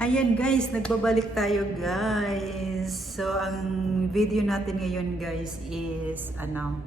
Ayan guys, nagbabalik tayo guys. So ang video natin ngayon guys is ano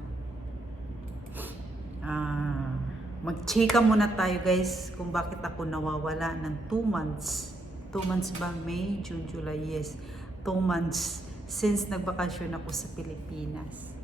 ah mag-chika muna tayo guys kung bakit ako nawawala ng 2 months. 2 months ba? May, June, July, yes. 2 months since nagbakasyon ako sa Pilipinas.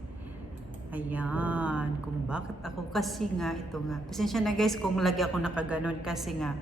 Ayan, kung bakit ako kasi nga ito nga. Pasensya na guys kung lagi ako nakaganon kasi nga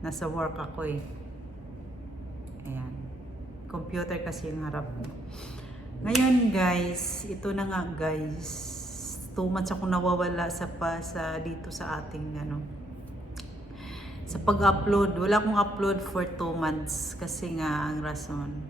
nasa work ako eh. Computer kasi yung harap mo. Ngayon guys, ito na nga guys. Two months ako nawawala sa pa sa dito sa ating ano sa pag-upload. Wala akong upload for two months kasi nga ang rason.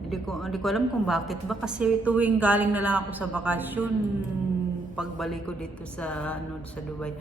Hindi ko hindi ko alam kung bakit ba kasi tuwing galing na lang ako sa bakasyon pagbalik ko dito sa ano sa Dubai.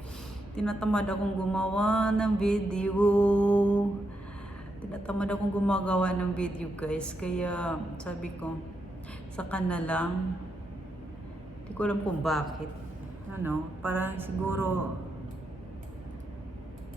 Tinatamad akong gumawa ng video tinatamad akong gumagawa ng video guys. Kaya sabi ko saka na lang. Hindi ko alam kung bakit. Ano parang siguro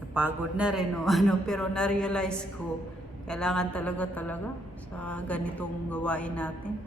napagod na rin o ano. Pero na-realize ko kailangan talaga talaga sa ganitong gawain natin.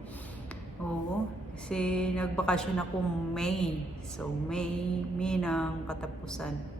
Oo kasi nagbakasyon ako May. So May May ng katapusan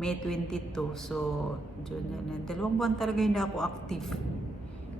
May 22. So, June na. Dalawang buwan talaga hindi ako active.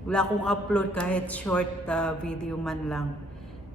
Wala akong upload kahit short uh, video man lang.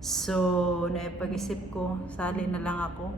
So, naipag-isip ko, sali na lang ako.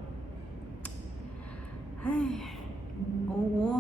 Ay, oo.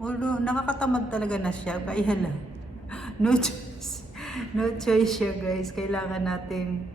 Although, nakakatamad talaga na siya. Kaya lang, no choice. No choice siya, guys. Kailangan natin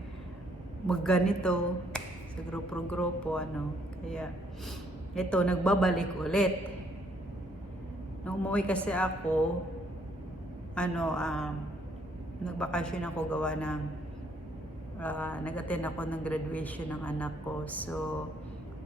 magganito sa grupo-grupo, ano. Kaya, ito, nagbabalik ulit. Nung umuwi kasi ako, ano, um, nagbakasyon ako gawa ng, uh, nag-attend ako ng graduation ng anak ko. So,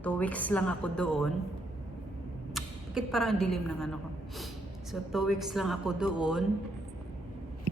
two weeks lang ako doon. Bakit parang ang dilim ng ano ko? So, two weeks lang ako doon.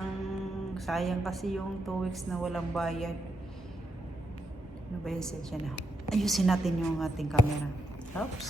Ang sayang kasi yung two weeks na walang bayad. Ano ba sensya na? Ayusin natin yung ating camera. Oops.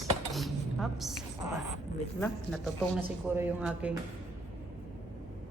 Oops. Ah, wait lang. Natutong na siguro yung aking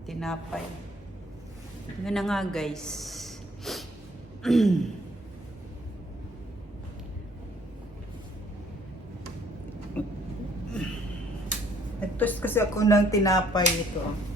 tinapay. Yun na nga guys. Nag-toast kasi ako ng tinapay ito.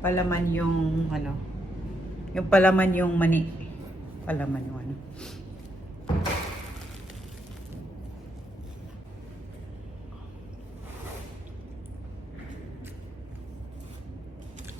Palaman yung ano yung palaman yung mani palaman yung ano.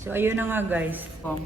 So ayun na nga guys. Oh.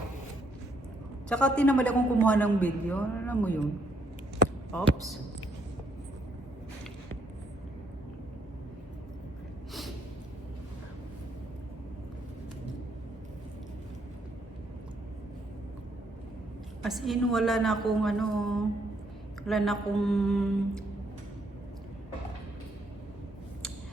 tsaka tinamad akong kumuha ng video. Alam mo yun? Oops As in, wala na akong ano, wala na akong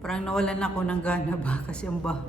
parang nawalan na ako ng gana ba? Kasi ang ba,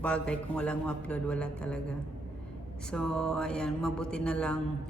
bagay kung walang upload wala talaga. So ayan mabuti na lang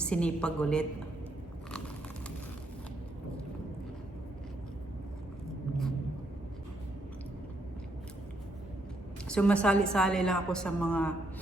sinipag ulit. Sumasali-sali lang ako sa mga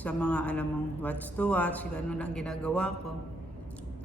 sa mga alam mong watch to watch, ano lang ginagawa ko.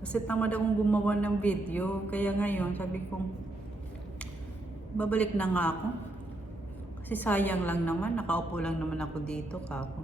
Kasi tamad akong gumawa ng video, kaya ngayon sabi ko, babalik na nga ako. Kasi sayang lang naman, nakaupo lang naman ako dito kako.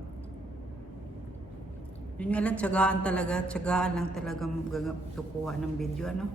Yun nga lang, tiyagaan talaga, tiyagaan lang talaga magkukuha ng video, ano.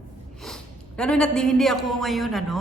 Lalo na't di, hindi ako ngayon, ano,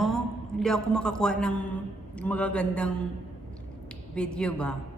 hindi ako makakuha ng magagandang video ba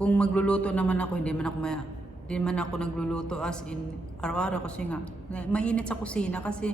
kung magluluto naman ako, hindi man ako may, hindi man ako nagluluto as in araw-araw kasi nga mainit sa kusina kasi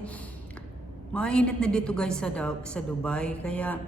Mainit na dito guys sa, sa Dubai. Kaya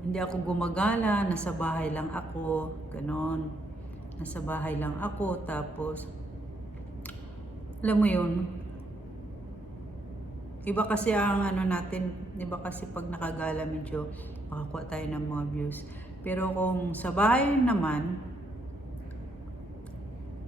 hindi ako gumagala. Nasa bahay lang ako. Ganon. Nasa bahay lang ako. Tapos, alam mo yun, iba kasi ang ano natin, iba kasi pag nakagala medyo makakuha tayo ng mga views. Pero kung sa bahay naman,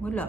wala.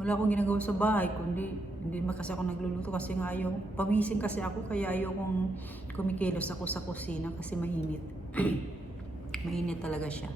Wala akong ginagawa sa bahay, kundi hindi kasi ako nagluluto kasi nga ayaw, pamising kasi ako kaya ayaw kong kumikilos ako sa kusina kasi mainit. mainit talaga siya.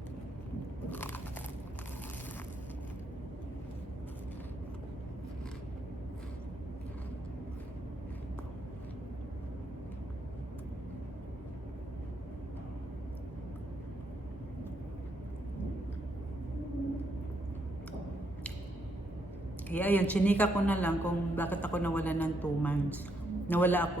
Kaya ayun, chinika ko na lang kung bakit ako nawala ng 2 months. Nawala ako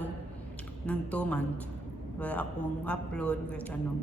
ng 2 months. Wala akong upload, kahit ano.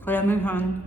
Kaya minsan,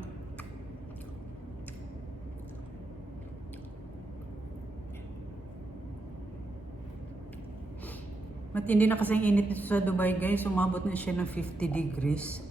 Matindi na kasi ang init nito sa Dubai guys. Umabot na siya ng 50 degrees.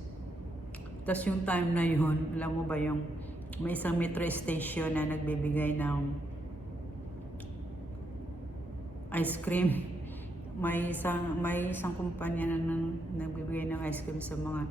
Tapos yung time na yun, alam mo ba yung may isang metro station na nagbibigay ng ice cream. May isang may isang kumpanya na nang, nagbibigay ng ice cream sa mga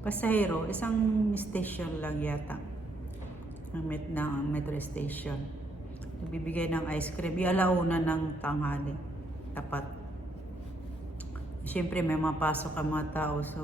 pasahero. Isang station lang yata. Ang met ng metro station. Nagbibigay ng ice cream. Ialauna ng tanghali. Tapat. Siyempre may mapasok ang mga tao so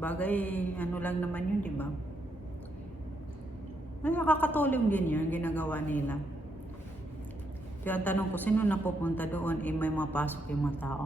bagay ano lang naman yun, di ba? Ay, nakakatulong din yun, ginagawa nila. Kaya ang tanong ko, sino napupunta doon? Eh, may mapasok yung mga tao.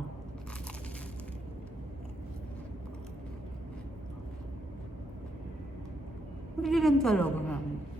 Hindi rin talaga namin.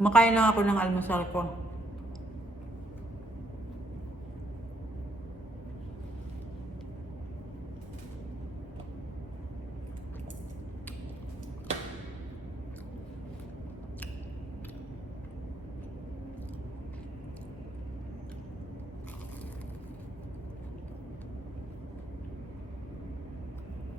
Kumakain lang ako ng almusal ko.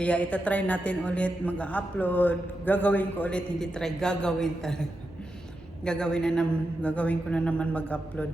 Kaya itatry natin ulit mag-upload. Gagawin ko ulit, hindi try, gagawin talaga. Gagawin na naman, gagawin ko na naman mag-upload.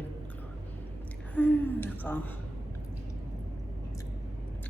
Ah, nako.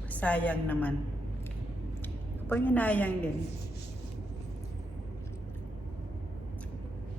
Sayang naman. Panginayang din.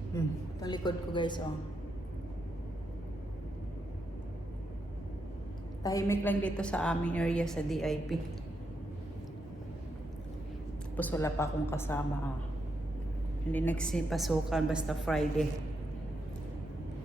Hmm, palikod ko guys, oh. Tahimik lang dito sa aming area sa DIP. Tapos wala pa akong kasama. Ah. Hindi nagsipasukan basta Friday.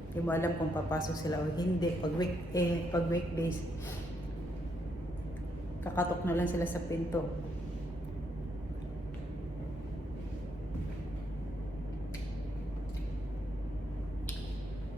Hindi mo alam kung papasok sila o hindi. Pag, week, eh, pag weekdays, kakatok na lang sila sa pinto.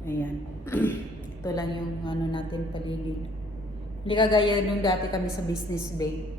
Ayan. Ito lang yung ano natin paligid. Hindi kagaya nung dati kami sa Business Bay.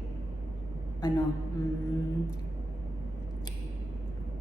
Ano, mm,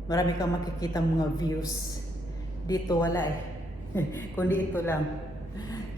marami kang makikita mga views. Dito wala eh. Kundi ito lang.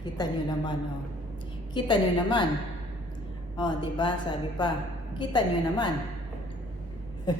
Kita nyo naman, oh. Kita nyo naman. Oh, di ba? Sabi pa, kita nyo naman.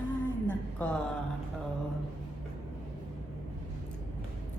Ay, nako. Oh.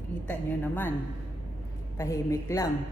Kita nyo naman. Tahimik lang.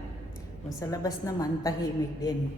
Kung sa labas naman, tahimik din.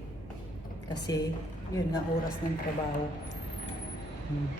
Kasi, yun nga oras ng trabaho. Hmm.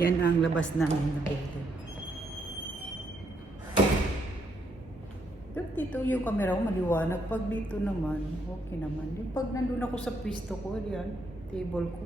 Yan ang labas namin na. Pero dito yung camera ko maliwanag. Pag dito naman, okay naman. Yung pag nandun ako sa pisto ko, yan, table ko,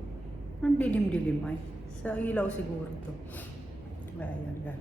ang dilim-dilim ay. Sa ilaw siguro to. Ayan, yan.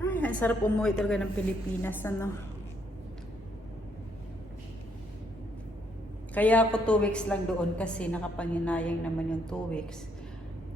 Ay, ang sarap umuwi talaga ng Pilipinas, ano. Kaya ako two weeks lang doon kasi nakapanginayang naman yung two weeks.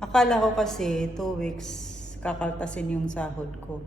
Akala ko kasi two weeks kakaltasin yung sahod ko.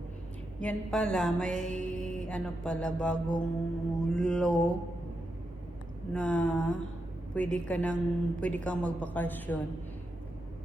Yan pala, may ano pala, bagong law na pwede ka nang, pwede kang magbakasyon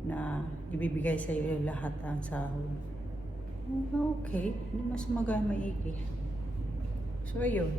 na ibibigay sa iyo lahat ang sahod. Okay, hindi mas maga maigi. So, ayun.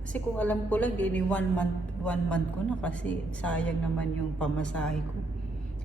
Kasi kung alam ko lang, di ni one month, one month ko na kasi sayang naman yung pamasahe ko.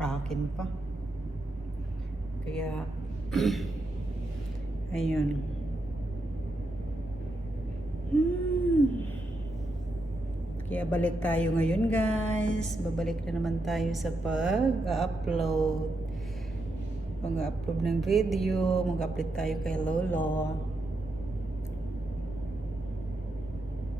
Akin pa. Kaya, ayun. Hmm. Kaya balik tayo ngayon guys. Babalik na naman tayo sa pag-upload. Mag-upload ng video. Mag-upload tayo kay Lolo.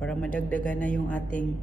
para madagdagan na yung ating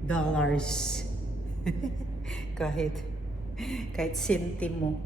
dollars. Kahit kahit sentimo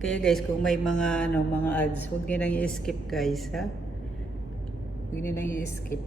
kaya guys kung may mga ano mga ads huwag niyo nang i-skip guys ha? Huwag niyo nang i-skip.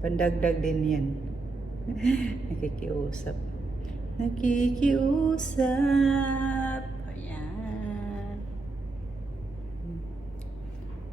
Pandagdag din yan. Nakikiusap nakikiusap ayan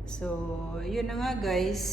So, yun na nga guys.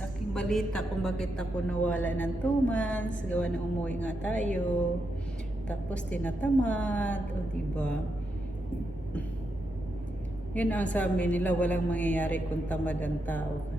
Aking balita kung bakit ako nawala ng 2 months. Gawa na umuwi nga tayo. Tapos tinatamad. O diba? Yun ang sabi nila, walang mangyayari kung tamad ang tao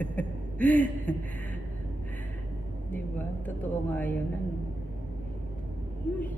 diba? Totoo nga yun. Ano? Hmm.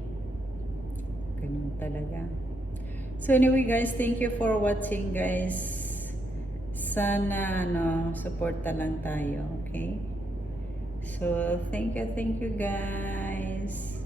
Ganun talaga. So anyway guys, thank you for watching guys. Sana ano, suporta lang tayo, okay? So thank you, thank you guys.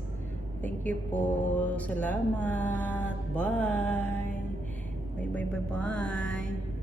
Thank you po. Salamat. Bye. Bye bye bye bye.